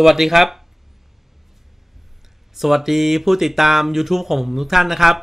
สวัสดีครับ สวัสดีผู้ติดตาม YouTube ของผมทุกท่านนะครับ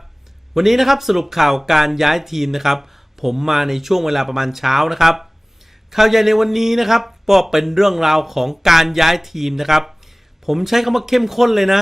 วันนี้นะครับสรุปข่าวการย้ายทีมนะครับ ผมมาในช่วงเวลาประมาณเช้านะครับ ข่าวใหญ่ในวันนี้นะครับก็เป็นเรื่องราวของการย้ายทีมนะครับ ผมใช้คำว่าเข้มข้นเลยนะ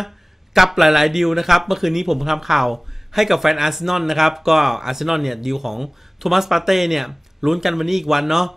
กับหลายๆ ดีลนะครับ เมื่อคืนนี้ผมทำข่าวให้กับแฟนอาร์เซนอลนะครับ ก็อาร์เซนอลเนี่ยดีลของโทมัสปาเต้เนี่ยลุ้นกันวันนี้อีกวันเนาะ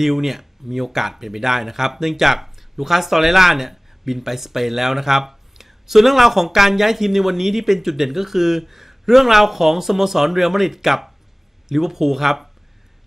ดีลเนี่ยมีโอกาสเป็นไปได้นะครับ เนื่องจาก ลูคัสตอเรล่าเนี่ยบินไปสเปนแล้วนะครับ ส่วนเรื่องราวของการย้ายทีมในวันนี้ที่เป็นจุดเด่นก็คือ เรื่องราวของสโมสรเรอัลมาดริดกับลิเวอร์พูลครับ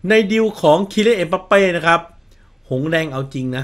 ในดีลของคิเลเอ็มบัปเป้นะครับ หงแดงเอาจริงนะ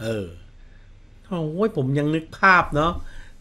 เออโอ้ยผมยังนึกภาพเนาะ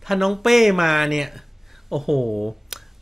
ถ้าน้องเป้มาเนี่ย โอ้โห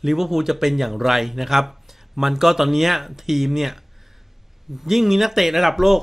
ลิเวอร์พูลจะเป็นอย่างไรนะครับ มันก็ตอนนี้ทีมเนี่ย ยิ่งมีนักเตะระดับโลก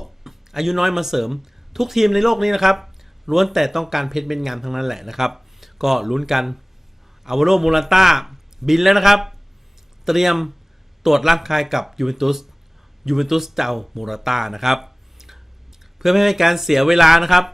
อายุน้อยมาเสริม ทุกทีมในโลกนี้นะครับล้วนแต่ต้องการเพชรเป็นงามทั้งนั้นแหละนะครับ ก็ลุ้นกันอาวาโรมูลันต้าบินแล้วนะครับ เตรียมตรวจร่างกายกับยูเวนตุสยูเวนตุสเจ้ามูราต้านะครับ เพื่อไม่ให้การเสียเวลานะครับ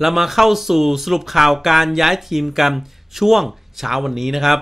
เรามาเข้าสู่สรุปข่าวการย้ายทีมกันช่วงเช้าวันนี้นะครับ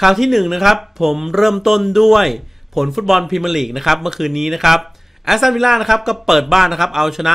ข่าวที่1นนะครับ ผมเริ่มต้นด้วยผลฟุตบอลพรีเมียร์ลีกนะครับเมื่อคืนนี้นะครับแอสตันวิลล่านะครับก็เปิดบ้านนะครับเอาชนะ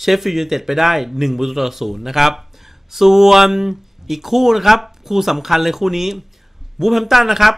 เชฟฟิลด์ยูไนเต็ดไปได้1ประตูต่อศูนย์นะครับ ส่วนอีกคู่นะครับ คู่สำคัญเลยคู่นี้บูแฮมตันนะครับ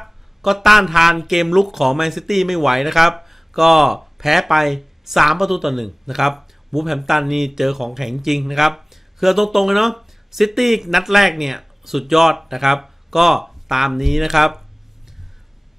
ก็ต้านทานเกมลุกของแมนซิตี้ไม่ไหวนะครับ ก็แพ้ไป 3 ประตูต่อหนึ่งนะครับบูแฮมตันนี่เจอของแข็งจริงนะครับคือตรงๆเลยเนาะซิตี้นัดแรกเนี่ยสุดยอดนะครับ ก็ตามนี้นะครับ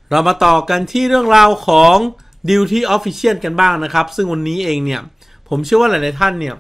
เรามาต่อกันที่เรื่องราวของดิวที่ออฟฟิเชียลกันบ้างนะครับ ซึ่งวันนี้เองเนี่ย ผมเชื่อว่าหลายๆท่านเนี่ย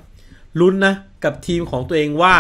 ลุ้นนะกับทีมของตัวเองว่า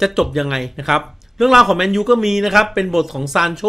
จะจบยังไงนะครับ เรื่องราวของแมนยูก็มีนะครับ เป็นบทของซานโช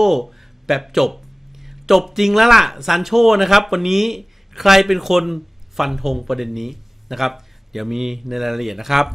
แบบจบ จบจริงแล้วล่ะซานโชนะครับ วันนี้ใครเป็นคนฟันธงประเด็นนี้นะครับ เดี๋ยวมีในรายละเอียดนะครับ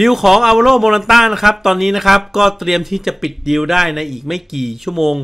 ดีลของอาวโรโมลันต้านะครับ ตอนนี้นะครับก็เตรียมที่จะปิดดีลได้ในอีกไม่กี่ชั่วโมง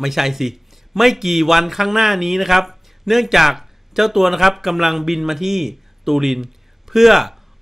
ไม่ใช่สิ ไม่กี่วันข้างหน้านี้นะครับ เนื่องจาก เจ้าตัวนะครับกำลังบินมาที่ตูริน เพื่อ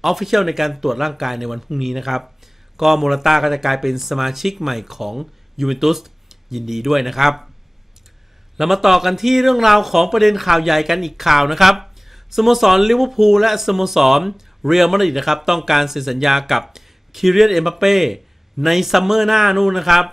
ออฟฟิเชียลในการตรวจร่างกายในวันพรุ่งนี้นะครับ ก็โมราต้าก็จะกลายเป็นสมาชิกใหม่ของยูเวนตุสยินดีด้วยนะครับ เรามาต่อกันที่เรื่องราวของประเด็นข่าวใหญ่กันอีกข่าวนะครับสโมสรลิเวอร์พูลและสโมสรเรอัลมาดริดนะครับ ต้องการเซ็นสัญญากับคิเรียนเอ็มบัปเป้ในซัมเมอร์หน้านู่นนะครับ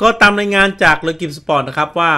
ก็ตามรายงานจากเลกิมสปอร์ตนะครับว่า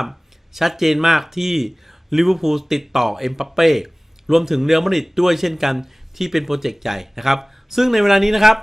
ชัดเจนมากที่ ลิเวอร์พูลติดต่อเอ็มบัปเป้รวมถึงเรอัลมาดริดด้วยเช่นกันที่เป็นโปรเจกต์ใหญ่นะครับ ซึ่งในเวลานี้นะครับ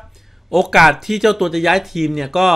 โอกาสที่เจ้าตัวจะย้ายทีมเนี่ยก็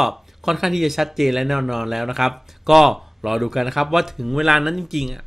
ค่อนข้างที่จะชัดเจนและแน่นอนแล้วนะครับ ก็รอดูกันนะครับว่าถึงเวลานั้นจริงๆอะ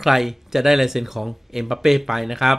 ใครจะได้ลายเซ็นของเอ็มบัปเป้ไปนะครับ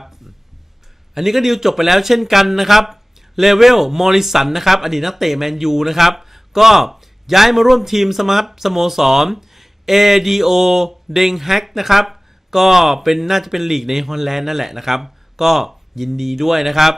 อันนี้ก็ดีลจบไปแล้วเช่นกันนะครับเลเวลมอริสันนะครับอดีตนักเตะแมนยูนะครับก็ย้ายมาร่วมทีมสมาร์ทสโมสร ADO เดงแฮกนะครับ ก็เป็นน่าจะเป็นลีกในฮอลแลนด์นั่นแหละนะครับ ก็ยินดีด้วยนะครับ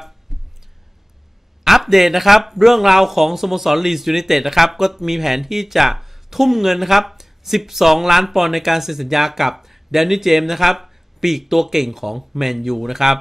อัปเดตนะครับ เรื่องราวของสโมสรลีสยูไนเต็ดนะครับ ก็มีแผนที่จะทุ่มเงินนะครับ 12 ล้านปอนด์ในการเซ็นสัญญากับแดนนี่เจมส์นะครับ ปีกตัวเก่งของแมนยูนะครับ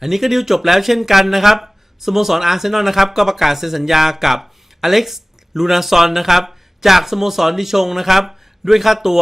อันนี้ก็ดีลจบแล้วเช่นกันนะครับสโมสรอาร์เซนอลนะครับ ก็ประกาศเซ็นสัญญากับอเล็กซ์ลูนาซอนนะครับ จากสโมสรดิชงนะครับ ด้วยค่าตัว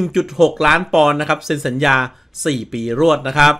1.6 ล้านปอนด์นะครับเซ็นสัญญา 4 ปีรวดนะครับ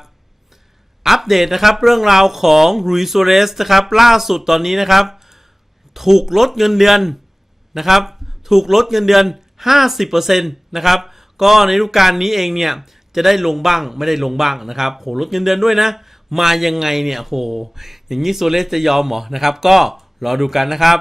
อัปเดตนะครับเรื่องราวของรุยโซเรสนะครับล่าสุดตอนนี้นะครับ ถูกลดเงินเดือนนะครับ ถูกลดเงินเดือน 50%นะครับ ก็ในฤดูกาลนี้เองเนี่ยจะได้ลงบ้างไม่ได้ลงบ้างนะครับโหลดเงินเดือนด้วยนะ มายังไงเนี่ยโหอย่างนี้โซเลสจะยอมหรอนะครับ ก็รอดูกันนะครับ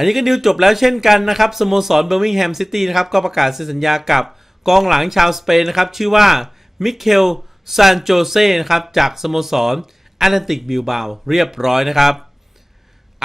อันนี้ก็ดิวจบแล้วเช่นกันนะครับสโมสรเบอร์มิงแฮมซิตี้นะครับก็ประกาศเซ็นสัญญากับกองหลังชาวสเปนนะครับชื่อว่ามิเคลซานโจเซ่นะครับจากสโมสรแอตแลนติกบิลบาวเรียบร้อยนะครับ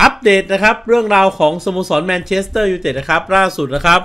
อัปเดตนะครับเรื่องราวของสโมสรแมนเชสเตอร์ยูไนเต็ดนะครับล่าสุดนะครับ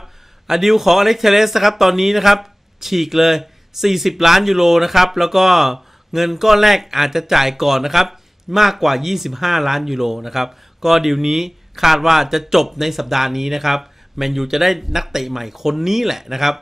อดิวของอเล็กเทเลสนะครับตอนนี้นะครับฉีกเลย 40 ล้านยูโรนะครับแล้วก็เงินก้อนแรกอาจจะจ่ายก่อนนะครับมากกว่า 25 ล้านยูโรนะครับก็ดีลนี้ คาดว่าจะจบในสัปดาห์นี้นะครับแมนยูจะได้นักเตะใหม่คนนี้แหละนะครับ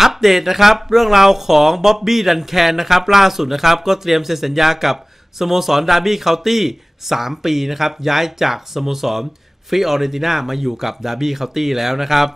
อัปเดตนะครับ เรื่องราวของบ๊อบบี้ดันแคนนะครับ ล่าสุดนะครับ ก็เตรียมเซ็นสัญญากับสโมสรดาร์บี้เคานตี้3ปีนะครับ ย้ายจากสโมสรฟิออเรนติน่ามาอยู่กับดาร์บี้เคานตี้แล้วนะครับ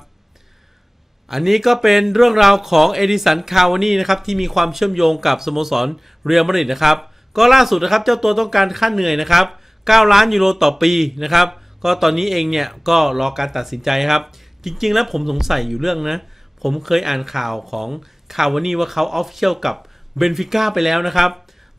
อันนี้ก็เป็นเรื่องราวของเอดิสันคาวานี่นะครับ ที่มีความเชื่อมโยงกับสโมสรเรียลมาดริดนะครับ ก็ล่าสุดนะครับ เจ้าตัวต้องการค่าเหนื่อยนะครับ 9 ล้านยูโรต่อปีนะครับ ก็ตอนนี้เองเนี่ยก็รอการตัดสินใจครับ จริง ๆ แล้วผมสงสัยอยู่เรื่องนะ ผมเคยอ่านข่าวของคาวานี่ว่าเขาออฟเชียลกับเบนฟิก้าไปแล้วนะครับ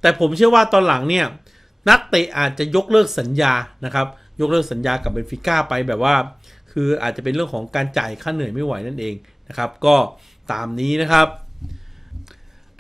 แต่ผมเชื่อว่าตอนหลังเนี่ยนักเตะอาจจะยกเลิกสัญญานะครับ ยกเลิกสัญญากับเบนฟิก้าไปแบบว่า คืออาจจะเป็นเรื่องของการจ่ายค่าเหนื่อยไม่ไหวนั่นเองนะครับ ก็ตามนี้นะครับ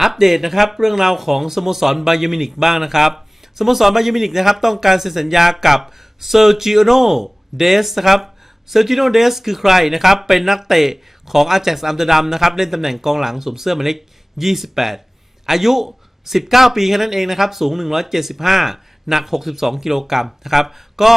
อัปเดตนะครับเรื่องราวของสโมสรบาเยอร์มินิกบ้างนะครับ สโมสรบาเยอร์มินิกนะครับต้องการเซ็นสัญญากับเซอร์จิโอโนเดสครับเซอร์จิโอโนเดสคือใครนะครับ เป็นนักเตะของอา j จ x อัมสเตอร์ดัมนะครับ เล่นตำแหน่งกองหลังสวมเสื้อหมายเลข28 อายุ 19 ปีแค่นั้นเองนะครับ สูง 175 หนัก 62 กิโลกรัมนะครับ ก็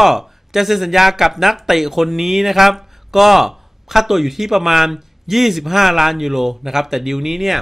จะเซ็นสัญญากับนักเตะคนนี้นะครับ ก็ค่าตัวอยู่ที่ประมาณ 25 ล้านยูโรนะครับ แต่ดีลนี้เนี่ย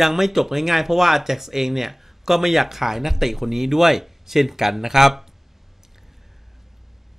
ยังไม่จบง่ายๆ เพราะว่า Ajax เองเนี่ยก็ไม่อยากขายนักเตะคนนี้ด้วย เช่นกันนะครับ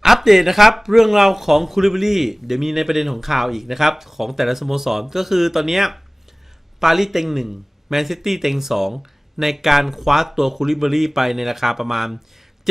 อัปเดตนะครับ เรื่องราวของคูลิบรี่เดี๋ยวมีในประเด็นของข่าวอีกนะครับ ของแต่ละสโมสรก็คือตอนนี้ปารีสเต็งหนึ่งแมนซิตี้เต็งสองในการคว้าตัวคูลิบรี่ไปในราคาประมาณ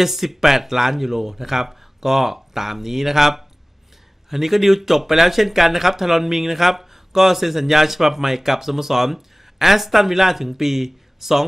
78 ล้านยูโรนะครับ ก็ตามนี้นะครับ อันนี้ก็ดีลจบไปแล้วเช่นกันนะครับทารอนมิงนะครับ ก็เซ็นสัญญาฉบับใหม่กับสโมสรแอสตันวิลล่าถึงปี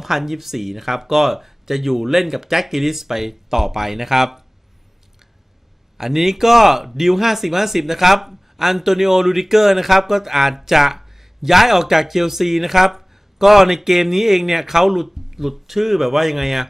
2024 นะครับ ก็ จะอยู่เล่นกับแจ็คกิลิสไปต่อไปนะครับ อันนี้ก็ดีล50-50 นะครับอันโตนิโอลูดิเกอร์นะครับก็อาจจะย้ายออกจากเชลซีนะครับ ก็ในเกมนี้เองเนี่ยเขาหลุดหลุดชื่อแบบว่ายังไงอะ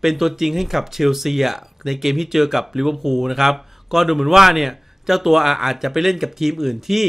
เป็นตัวจริงให้กับเชลซีอะในเกมที่เจอกับลิเวอร์พูลนะครับ ก็ดูเหมือนว่าเนี่ยเจ้าตัวอาจจะไปเล่นกับทีมอื่นที่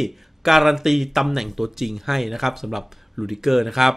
การันตีตำแหน่งตัวจริงให้นะครับสำหรับลูดิเกอร์นะครับ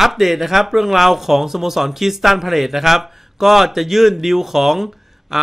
อัปเดตนะครับเรื่องราวของสโมสรคิสตันพาเลตนะครับก็จะยื่นดีลของอ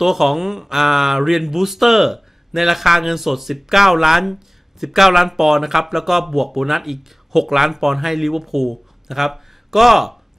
ตัวของอเรียนบูสเตอร์ในราคาเงินสด 19 ล้าน 19 ล้านปอนด์นะครับ แล้วก็บวกโบนัสอีก 6 ล้านปอนด์ให้ลิเวอร์พูลนะครับ ก็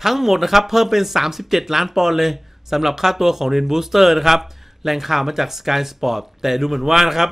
ทั้งหมดนะครับเพิ่มเป็น 37 ล้านปอนด์เลยสำหรับค่าตัวของเรียนบูสเตอร์นะครับ แหล่งข่าวมาจาก Sky Sport แต่ดูเหมือนว่านะครับ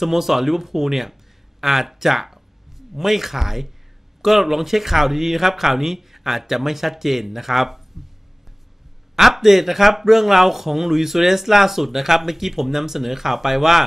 สโมสรลิเวอร์พูลเนี่ยอาจจะไม่ขาย ก็ลองเช็คข่าวดีๆนะครับ ข่าวนี้อาจจะไม่ชัดเจนนะครับ อัปเดตนะครับ เรื่องราวของหลุยส์ซูเรสล่าสุดนะครับ เมื่อกี้ผมนำเสนอข่าวไปว่า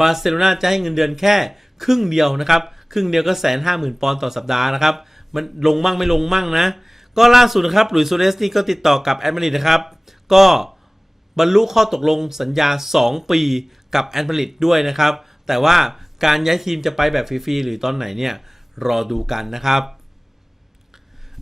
บาร์เซโลนาจะให้เงินเดือนแค่ครึ่งเดียวนะครับ ครึ่งเดียวก็แสนห้าหมื่นปอนด์ต่อสัปดาห์นะครับ มันลงมั่งไม่ลงมั่งนะ ก็ล่าสุดนะครับหลุยส์ซูเรสนี่ก็ติดต่อกับแอดมาริดนะครับ ก็บรรลุข้อตกลงสัญญา 2 ปีกับแอดมาริดด้วยนะครับ แต่ว่าการย้ายทีมจะไปแบบฟรีๆหรือตอนไหนเนี่ย รอดูกันนะครับ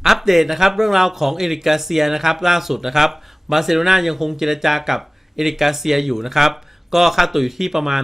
อัปเดตนะครับเรื่องราวของเอริกกาเซียนะครับล่าสุดนะครับบาร์เซโลนายังคงเจรจากับเอริกกาเซียอยู่นะครับ ก็ค่าตัวอยู่ที่ประมาณ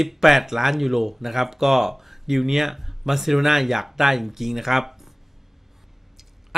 18 ล้านยูโรนะครับก็ดีลเนี้ยบาร์เซโลนาอยากได้จริงๆนะครับ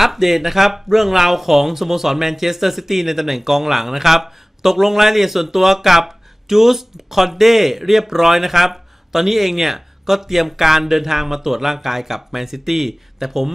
อัปเดตนะครับเรื่องราวของสโมสรแมนเชสเตอร์ซิตี้ในตำแหน่งกองหลังนะครับ ตกลงรายละเอียดส่วนตัวกับจูสคอนเดเรียบร้อยนะครับ ตอนนี้เองเนี่ย ก็เตรียมการเดินทางมาตรวจร่างกายกับแมนซิตี้แต่ผม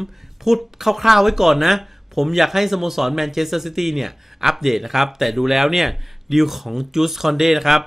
พูดคร่าวๆไว้ก่อนนะ ผมอยากให้สโมสรแมนเชสเตอร์ซิตี้เนี่ย อัปเดตนะครับ แต่ดูแล้วเนี่ยดีลของจูสคอนเดนะครับ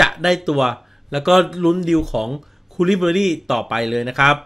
จะได้ตัวแล้วก็ลุ้นดีลของคูลิเบอรี่ต่อไปเลยนะครับ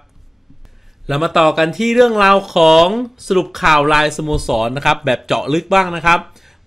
เรามาต่อกันที่เรื่องราวของสรุปข่าวลายสโมสรนะครับ แบบเจาะลึกบ้างนะครับ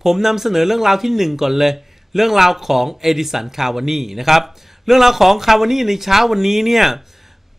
ผมนำเสนอเรื่องราวที่ 1 ก่อนเลย เรื่องราวของเอดิสันคาวานี่นะครับ เรื่องราวของคาวานี่ในเช้าวันนี้เนี่ย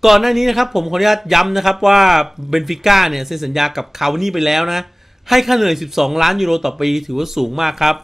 ก่อนหน้านี้นะครับผมขออนุญาตย้ำนะครับว่าเบนฟิก้าเนี่ยเซ็นสัญญากับคาวานี่ไปแล้วนะให้ค่าเหนื่อย 12 ล้านยูโรต่อปีถือว่าสูงมากครับ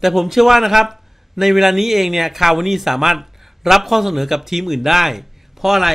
แต่ผมเชื่อว่านะครับ ในเวลานี้เองเนี่ยคาวานี่สามารถรับข้อเสนอกับทีมอื่นได้ เพราะอะไร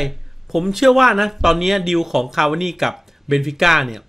ผมเชื่อว่านะตอนนี้ดีลของคาวานี่กับเบนฟิก้าเนี่ย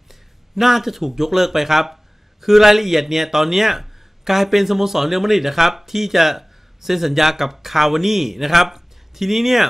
น่าจะถูกยกเลิกไปครับ คือรายละเอียดเนี่ยตอนนี้กลายเป็นสโมสรเรอัลมาดริดนะครับ ที่จะ เซ็นสัญญากับคาวานี่นะครับ ทีนี้เนี่ย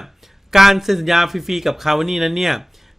การเซ็นสัญญาฟรีๆกับคาวานี่นั้นเนี่ย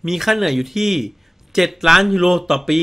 มีค่าเหนื่อยอยู่ที่ 7 ล้านยูโรต่อปี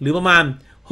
หรือประมาณ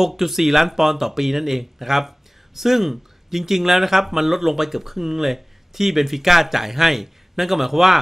6.4 ล้านปอนด์ต่อปีนั่นเองนะครับ ซึ่งจริงๆแล้วนะครับ มันลดลงไปเกือบครึ่งนึงเลย ที่เบนฟิก้าจ่ายให้ นั่นก็หมายความว่า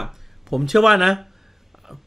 ผมเชื่อว่านะ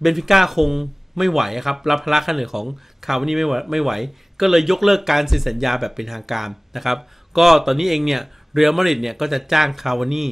เบนฟิก้าคงไม่ไหวครับ รับภาระค่าเหนื่อยของคาวานี่ไม่ไหวไม่ไหว ก็เลยยกเลิกการเซ็นสัญญาแบบเป็นทางการนะครับ ก็ตอนนี้เองเนี่ย เรียลมาดริดเนี่ยก็จะจ้างคาวานี่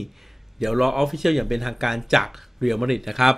เดี๋ยวรอออฟฟิเชียลอย่างเป็นทางการจากเรียลมาดริดนะครับ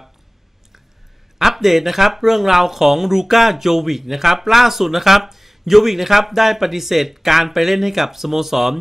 อัปเดตนะครับเรื่องราวของลูก้าโจวิกนะครับล่าสุดนะครับโจวิกนะครับได้ปฏิเสธการไปเล่นให้กับสโมสร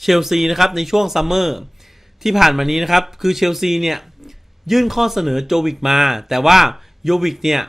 เชลซีนะครับในช่วงซัมเมอร์ที่ผ่านมานี้นะครับคือเชลซีเนี่ยยื่นข้อเสนอโจวิกมา แต่ว่าโจวิกเนี่ย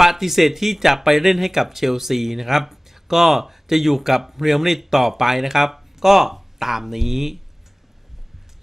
ปฏิเสธที่จะไปเล่นให้กับเชลซีนะครับก็จะอยู่กับเรียลมาดริดต่อไปนะครับ ก็ ตามนี้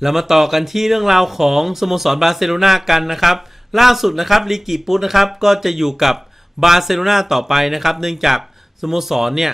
เรามาต่อกันที่เรื่องราวของสโมสรบาร์เซโลนากันนะครับ ล่าสุดนะครับลิกิปุตนะครับก็จะอยู่กับบาร์เซโลนาต่อไปนะครับ เนื่องจากสโมสรเนี่ย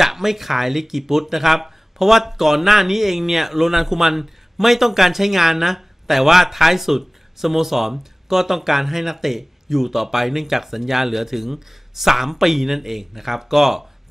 จะไม่ขายลิกิปุตนะครับ เพราะว่าก่อนหน้านี้เองเนี่ยโรนัลคูมันไม่ต้องการใช้งานนะ แต่ว่าท้ายสุดสโมสรก็ต้องการให้นักเตะอยู่ต่อไปเนื่องจากสัญญาเหลือถึง 3 ปีนั่นเองนะครับ ก็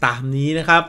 ตามนี้นะครับ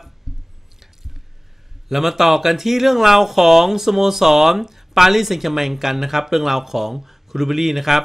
เรามาต่อกันที่เรื่องราวของสโมสรปารีสแซงต์แชร์แมงกันนะครับ เรื่องราวของคูรูเบอรี่นะครับ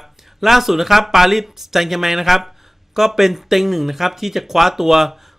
ล่าสุดนะครับปารีสแซงต์แชร์แมงนะครับก็เป็นเต็งหนึ่งนะครับที่จะคว้าตัว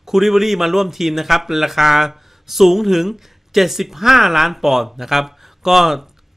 คูรูเบอรี่มาร่วมทีมนะครับราคาสูงถึง 75 ล้านปอนด์นะครับ ก็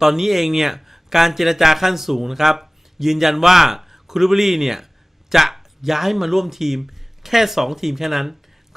ตอนนี้เองเนี่ยการเจรจาขั้นสูงนะครับ ยืนยันว่าคูรูเบอรี่เนี่ยจะย้ายมาร่วมทีมแค่ 2 ทีมแค่นั้น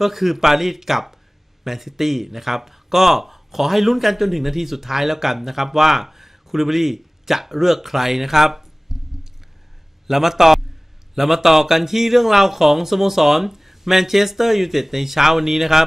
ก็คือปารีสกับแมนซิตี้นะครับ ก็ขอให้ลุ้นกันจนถึงนาทีสุดท้ายแล้วกันนะครับว่าคูลิบรีจะเลือกใครนะครับเรามาต่อเรามาต่อกันที่เรื่องราวของสโมสรแมนเชสเตอร์ยูไนเต็ดในเช้าวันนี้นะครับ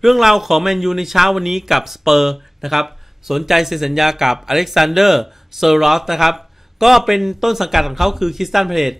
เรื่องราวของแมนยูในเช้าวันนี้กับสเปอร์นะครับ สนใจเซ็นสัญญากับอเล็กซานเดอร์เซอร์รอสนะครับ ก็เป็นต้นสังกัดของเขาคือคริสตันเพลต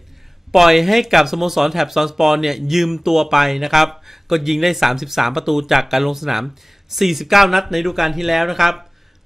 ปล่อยให้กับสโมสรแถบซอนสปอร์เนี่ยยืมตัวไปนะครับ ก็ยิงได้ 33 ประตูจากการลงสนาม 49 นัดในฤดูกาลที่แล้วนะครับ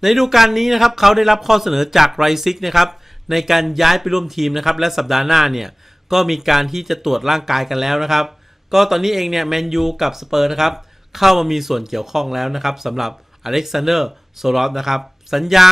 ในฤดูกาลนี้นะครับเขาได้รับข้อเสนอจากไรซิกนะครับในการย้ายไปร่วมทีมนะครับและสัปดาห์หน้าเนี่ยก็มีการที่จะตรวจร่างกายกันแล้วนะครับ ก็ตอนนี้เองเนี่ยแมนยูกับสเปอร์นะครับเข้ามามีส่วนเกี่ยวข้องแล้วนะครับสำหรับอเล็กซานเดอร์โซลอสนะครับสัญญา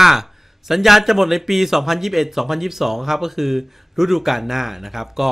สัญญาจะหมดในปี 2021-2022 ครับ ก็คือฤดูกาลหน้านะครับ ก็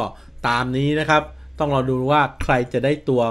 ตามนี้นะครับ ต้องรอดูว่าใครจะได้ตัว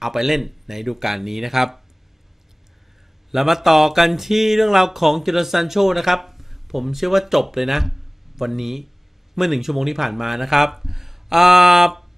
เอาไปเล่นในฤดูกาลนี้นะครับ เรามาต่อกันที่เรื่องราวของจอร์ซันโชนะครับ ผมเชื่อว่าจบเลยนะ วันนี้เมื่อหนึ่งชั่วโมงที่ผ่านมานะครับ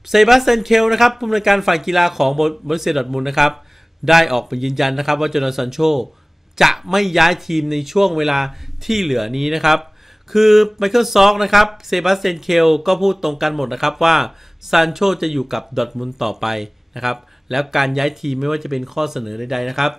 เซบาสเซนเคลนะครับผู้อำนวยการฝ่ายกีฬาของบริษัทดอทมุนนะครับ ได้ออกมายืนยันนะครับว่าจอร์ซันโช จะไม่ย้ายทีมในช่วงเวลาที่เหลือนี้นะครับ คือไมเคิลซอกนะครับเซบาสเตียนเคลก็พูดตรงกันหมดนะครับว่าซานโชจะอยู่กับดอทมุนต่อไปนะครับ แล้วการย้ายทีมไม่ว่าจะเป็นข้อเสนอใดๆนะครับ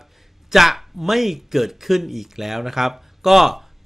จะไม่เกิดขึ้นอีกแล้วนะครับ ก็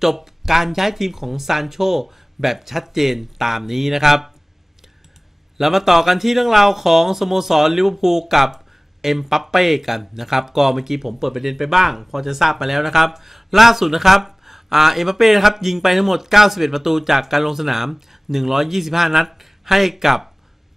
จบการย้ายทีมของซานโชแบบชัดเจนตามนี้นะครับเรามาต่อกันที่เรื่องราวของสโมสรลิเวอร์พูลกับ เอ็มปัปเป้กันนะครับ ก็เมื่อกี้ผมเปิดประเด็นไปบ้าง พอจะทราบมาแล้วนะครับ ล่าสุดนะครับเอ็มปัปเป้นะครับยิงไปทั้งหมด 91 ประตูจากการลงสนาม 125 นัด ให้กับ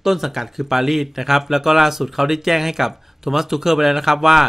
ต้นสังกัดคือปารีสนะครับ แล้วก็ล่าสุดเขาได้แจ้งให้กับโทมัสทูเคิลไปแล้วนะครับว่า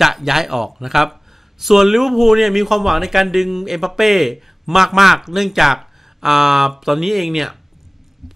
จะย้ายออกนะครับ ส่วนลิเวอร์พูลเนี่ยมีความหวังในการดึงเอ็มปัปเป้มากๆ เนื่องจากอาตอนนี้เองเนี่ย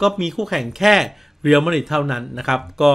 ก็มีคู่แข่งแค่เรียลมาดริดเท่านั้นนะครับ ก็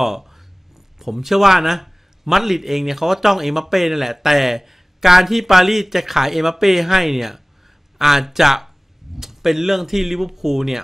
ผมเชื่อว่านะมัดริดเองเนี่ยเขาก็จ้องเอ็มบัปเป้นั่นแหละ แต่การที่ปารีสจะขายเอ็มบัปเป้ให้เนี่ย อาจจะเป็นเรื่องที่ลิเวอร์พูลเนี่ย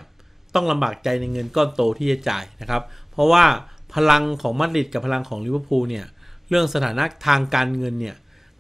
ต้องลำบากใจในเงินก้อนโตที่จะจ่ายนะครับ เพราะว่าพลังของมัดริดกับพลังของลิเวอร์พูลเนี่ยเรื่องสถานะทางการเงินเนี่ย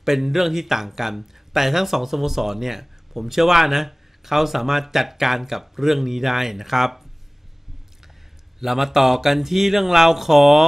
เป็นเรื่องที่ต่างกัน แต่ทั้งสองสโมสรเนี่ยผมเชื่อว่านะเขาสามารถจัดการกับเรื่องนี้ได้นะครับ เรามาต่อกันที่เรื่องราวของ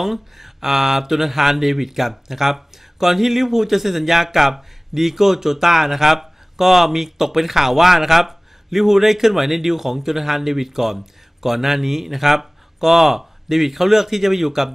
จุนทานเดวิดกันนะครับ ก่อนที่ลิเวอร์พูลจะเซ็นสัญญากับดีโก้โจตานะครับ ก็มีตกเป็นข่าวว่านะครับลิเวอร์พูลได้เคลื่อนไหวในดีลของจุนทานเดวิดก่อนก่อนหน้านี้นะครับ ก็เดวิดเขาเลือกที่จะไปอยู่กับ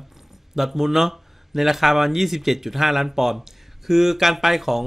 ดอทมุนเนาะในราคาประมาณ 27.5 ล้านปอนด์คือการไปของ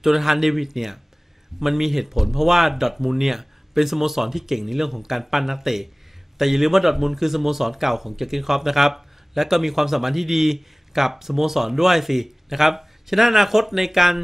โจนาธานเดวิดเนี่ยมันมีเหตุผลเพราะว่าดอทมุนเนี่ยเป็นสโมสรที่เก่งในเรื่องของการปั้นนักเตะแต่อย่าลืมว่าดอทมุนคือสโมสรเก่าของเจอร์เกนครอปนะครับ และก็มีความสัมพันธ์ที่ดีกับสโมสรด้วยสินะครับฉะนั้นอนาคตในการ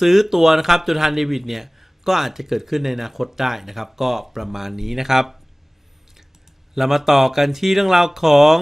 ซื้อตัวนะครับจนาธานเดวิดเนี่ยก็อาจจะเกิดขึ้นในอนาคตได้นะครับ ก็ประมาณนี้นะครับ เรามาต่อกันที่เรื่องราวของ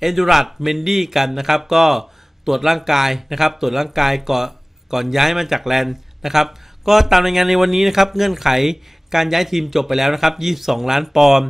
เอนดูรัตเมนดี้กันนะครับ ก็ตรวจร่างกายนะครับ ตรวจร่างกายก่อนก่อนย้ายมาจากแลนด์นะครับก็ตามรายงานในวันนี้นะครับ เงื่อนไขการย้ายทีมจบไปแล้วนะครับ 22 ล้านปอนด์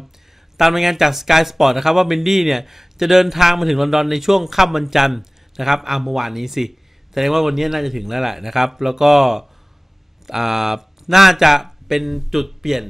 ตามรายงานจาก Sky Sport นะครับว่าเบนดี้เนี่ยจะเดินทางมาถึงลอนดอนในช่วงค่ำวันจันทร์นะครับอ่าเมื่อวานนี้สิแสดงว่าวันนี้น่าจะถึงแล้วแหละนะครับ แล้วก็อ่าน่าจะเป็นจุดเปลี่ยน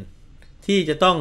ที่จะต้อง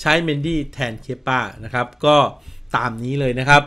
ใช้เมนดี้แทนเคป้านะครับ ก็ตามนี้เลยนะครับ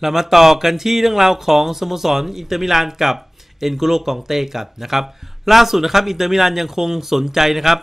เรามาต่อกันที่เรื่องราวของสโมสรอินเตอร์มิลานกับเอ็นกุโลกองเต้กันนะครับ ล่าสุดนะครับอินเตอร์มิลานยังคงสนใจนะครับ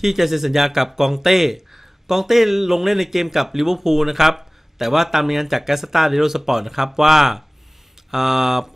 ที่จะเซ็นสัญญากับกองเต้ กองเต้ลงเล่นในเกมกับลิเวอร์พูลนะครับ แต่ว่าตามรายงานจากแกสตาเดโรสปอร์ตนะครับว่า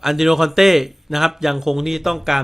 อันติโนคอนเต้นะครับยังคงที่ต้องการ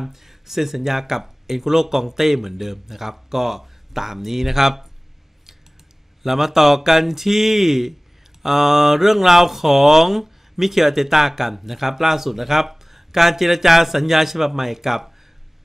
เซ็นสัญญากับเอ็นกุโลกองเต้เหมือนเดิมนะครับ ก็ตามนี้นะครับ เรามาต่อกันที่เเรื่องราวของมิเคลอเตต้ากันนะครับ ล่าสุดนะครับ การเจรจาสัญญาฉบับใหม่กับ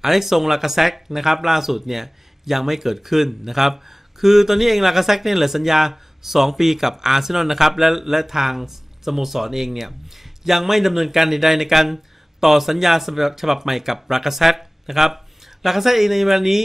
อเล็กซงลากาเซกนะครับ ล่าสุดเนี่ยยังไม่เกิดขึ้นนะครับ คือตอนนี้เองลากาเซกเนี่ยเหลือสัญญา 2 ปีกับอาร์เซนอลนะครับ และและทางสโมสรเองเนี่ย ยังไม่ดำเนินการใดๆในการต่อสัญญาฉบับใหม่กับลากาเซกนะครับลากาเซกเองในวันนี้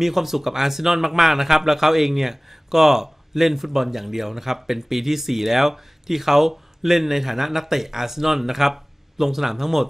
มีความสุขกับอาร์เซนอลมากๆนะครับ แล้วเขาเองเนี่ยก็เล่นฟุตบอลอย่างเดียวนะครับ เป็นปีที่ 4 แล้วที่เขาเล่นในฐานะนักเตะอาร์เซนอลนะครับ ลงสนามทั้งหมด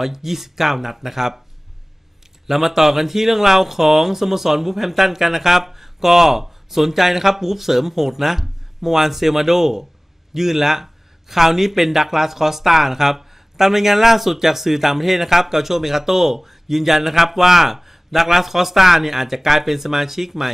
129 นัดนะครับ เรามาต่อกันที่เรื่องราวของสโมสรวูฟแฮมตันกันนะครับ ก็สนใจนะครับวูฟเสริมโหดนะ เมื่อวานเซลมาโดยื่นแล้วคราวนี้เป็นดักลาสคอสตานะครับตามรายงานล่าสุดจากสื่อต่างประเทศนะครับเกาโชเมคาโตยืนยันนะครับว่าดักลาสคอสตาเนี่ยอาจจะกลายเป็นสมาชิกใหม่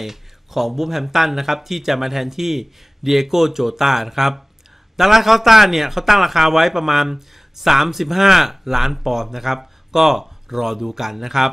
ของบูฟแฮมตันนะครับที่จะมาแทนที่เดียโกโจตานะครับดักลาสคอสตาเนี่ยเขาตั้งราคาไว้ประมาณ 35 ล้านปอนด์นะครับ ก็รอดูกันนะครับ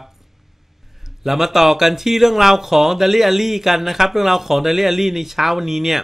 เรามาต่อกันที่เรื่องราวของเดาริอาลี่กันนะครับ เรื่องราวของเดาริอาลี่ในเช้าวันนี้เนี่ย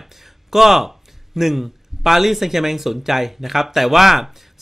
ก็ 1. ปารีสแซงต์แชร์แมงสนใจนะครับ แต่ว่า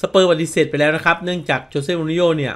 สเปอร์ปฏิเสธไปแล้วนะครับ เนื่องจากโจเซ่มูริโญเนี่ย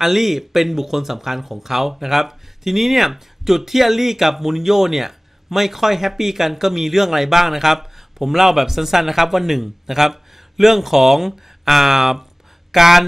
อาลี่เป็นบุคคลสำคัญของเขานะครับ ทีนี้เนี่ยจุดที่อาลี่กับมูริโญเนี่ยไม่ค่อยแฮปปี้กันก็มีเรื่องอะไรบ้างนะครับ ผมเล่าแบบสั้นๆนะครับว่า1นนะครับ เรื่องของอาการ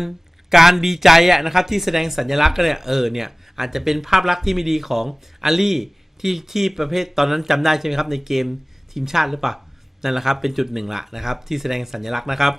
การดีใจะนะครับที่แสดงสัญลักษณ์เนี่ยเออเนี่ย อาจจะเป็นภาพลักษณ์ที่ไม่ดีของอาลี่ที่ที่ประเภทตอนนั้นจำได้ใช่ไหมครับ ในเกมทีมชาติหรือเปล่านั่นแหละครับเป็นจุดหนึ่งละนะครับ ที่แสดงสัญลักษณ์นะครับ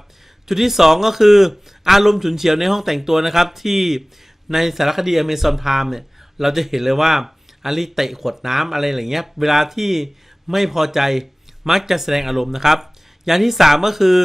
จุดที่ 2 ก็คืออารมณ์ฉุนเฉียวในห้องแต่งตัวนะครับ ที่ในสารคดีอเมซอนพามเนี่ยเราจะเห็นเลยว่าอาลีเตะขวดน้ำอะไรอย่างเงี้ยเวลาที่ไม่พอใจมักจะแสดงอารมณ์นะครับ อย่างที่ 3 ก็คือ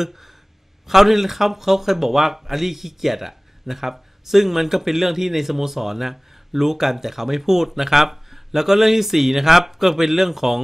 เขาที่เขาเขาเคยบอกว่าอาลีขี้เกียจอะนะครับ ซึ่งมันก็เป็นเรื่องที่ในสโมสรนะ รู้กันแต่เขาไม่พูดนะครับ แล้วก็เรื่องที่4นะครับก็เป็นเรื่องของ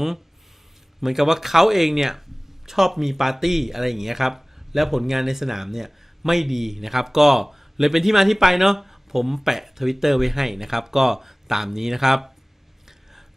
เหมือนกับว่าเขาเองเนี่ยชอบมีปาร์ตี้อะไรอย่างเงี้ยครับ แล้วผลงานในสนามเนี่ยไม่ดีนะครับ ก็เลยเป็นที่มาที่ไปเนาะผมแปะทวิตเตอร์ไว้ให้นะครับ ก็ตามนี้นะครับ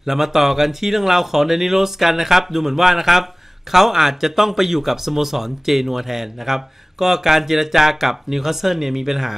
เรามาต่อกันที่เรื่องราวของเดนิโลสกันนะครับ ดูเหมือนว่านะครับเขาอาจจะต้องไปอยู่กับสโมสรเจนัวแทนนะครับ ก็การเจรจากับนิวคาสเซิลเนี่ยมีปัญหา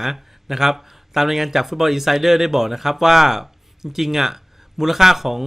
นะครับ ตามรายงานจากฟุตบอลอินไซเดอร์ได้บอกนะครับว่าจริงๆอะ่ะมูลค่าของ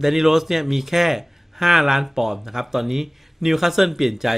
เดนิโลสเนี่ยมีแค่ 5 ล้านปอนด์นะครับ ตอนนี้นิวคาสเซิลเปลี่ยนใจ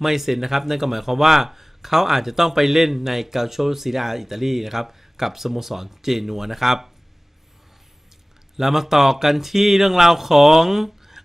ไม่เซ็นนะครับ นั่นก็หมายความว่าเขาอาจจะต้องไปเล่นในกาโชซีดาอิตาลีนะครับ กับสโมสรเจนัวนะครับ เรามาต่อกันที่เรื่องราวของ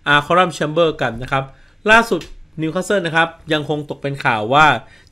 อาคอรัมแชมเบอร์กันนะครับ ล่าสุดนิวคาสเซิลนะครับ ยังคงตกเป็นข่าวว่า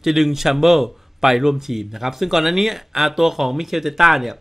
จะดึงแชมเบอร์ ไปร่วมทีมนะครับ ซึ่งก่อนหน้านี้อาตัวของมิเคลเตต้าเนี่ย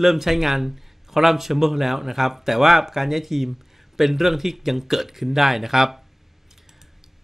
เริ่มใช้งานคอรัมแชมเบอร์แล้วนะครับ แต่ว่าการย้ายทีมเป็นเรื่องที่ยังเกิดขึ้นได้นะครับ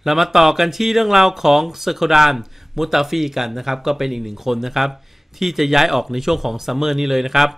เรามาต่อกันที่เรื่องราวของเซอร์โคดานมูตาฟีกันนะครับ ก็เป็นอีกหนึ่งคนนะครับ ที่จะย้ายออกในช่วงของซัมเมอร์นี้เลยนะครับ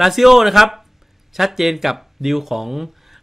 ลาซิโอนะครับ ชัดเจนกับดีลของ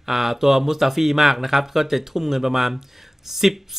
อตัวมุสตาฟีมากนะครับ ก็จะทุ่มเงินประมาณ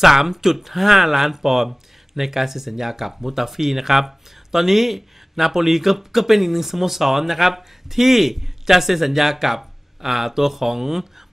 13.5 ล้านปอนด์ ในการเซ็นสัญญากับมุตาฟีนะครับ ตอนนี้นาโปลีก็ก็เป็นอีกหนึ่งสโมสรนะครับ ที่จะเซ็นสัญญากับตัวของ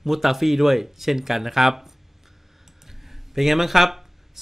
มุตาฟีด้วยเช่นกันนะครับ เป็นไงบ้างครับ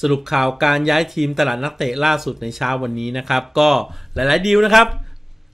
สรุปข่าวการย้ายทีมตลาดนักเตะล่าสุดในเช้าวันนี้นะครับ ก็หลาย ๆ ดีลนะครับ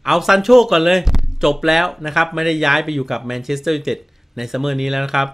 เอาซันโชก่อนเลย จบแล้วนะครับ ไม่ได้ย้ายไปอยู่กับแมนเชสเตอร์ยูไนเต็ดในซัมเมอร์นี้แล้วนะครับ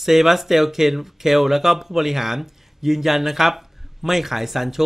เซบาสเตลเคนเคลแล้วก็ผู้บริหารยืนยันนะครับ ไม่ขายซานโช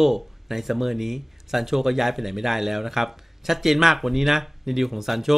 ในซัมเมอร์นี้ซานโชก็ย้ายไปไหนไม่ได้แล้วนะครับ ชัดเจนมากกว่านี้นะ ในดีลของซานโช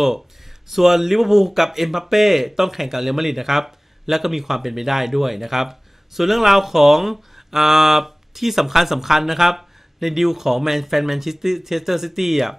ส่วนลิเวอร์พูลกับเอ็มบัปเป้ต้องแข่งกับเรอัลมาดริดนะครับ แล้วก็มีความเป็นไปได้ด้วยนะครับ ส่วนเรื่องราวของอที่สำคัญสำคัญนะครับ ในดีลของแมนแฟนแมนเชสเตอร์ซิตี้อะ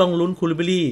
ต้องลุ้นคูลิเบรี่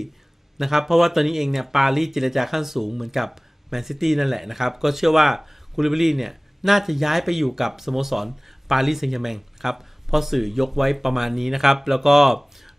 นะครับ เพราะว่าตอนนี้เองเนี่ยปารีสเจรจาขั้นสูงเหมือนกับแมนซิตี้นั่นแหละนะครับ ก็เชื่อว่าคูลิเบรี่เนี่ยน่าจะย้ายไปอยู่กับสโมสร ปารีสแซงต์แชร์แมงครับเพราะสื่อยกไว้ประมาณนี้นะครับ แล้วก็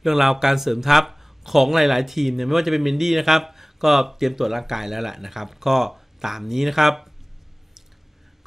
เรื่องราวการเสริมทัพของหลาย ๆ ทีมเนี่ยไม่ว่าจะเป็นเมนดี้นะครับ ก็เตรียมตรวจร่างกายแล้วแหละนะครับ ก็ตามนี้นะครับ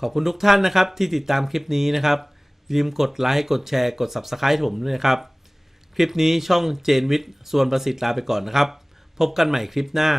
ขอบคุณทุกท่านนะครับ ที่ติดตามคลิปนี้นะครับอย่าลืมกดไลค์กดแชร์กด Subscribe ให้ผมด้วยนะครับ คลิปนี้ช่องเจนวิทย์ส่วนประสิทธิ์ลาไปก่อนนะครับ พบกันใหม่คลิปหน้า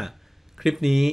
คลิปนี้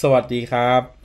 สวัสดีครับ